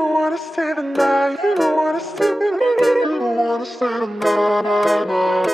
don't wanna stay the night. You don't wanna stay the night. You don't wanna stay the night.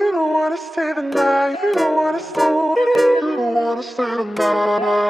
You don't wanna stay the night. You don't wanna stay. You don't wanna stay the night.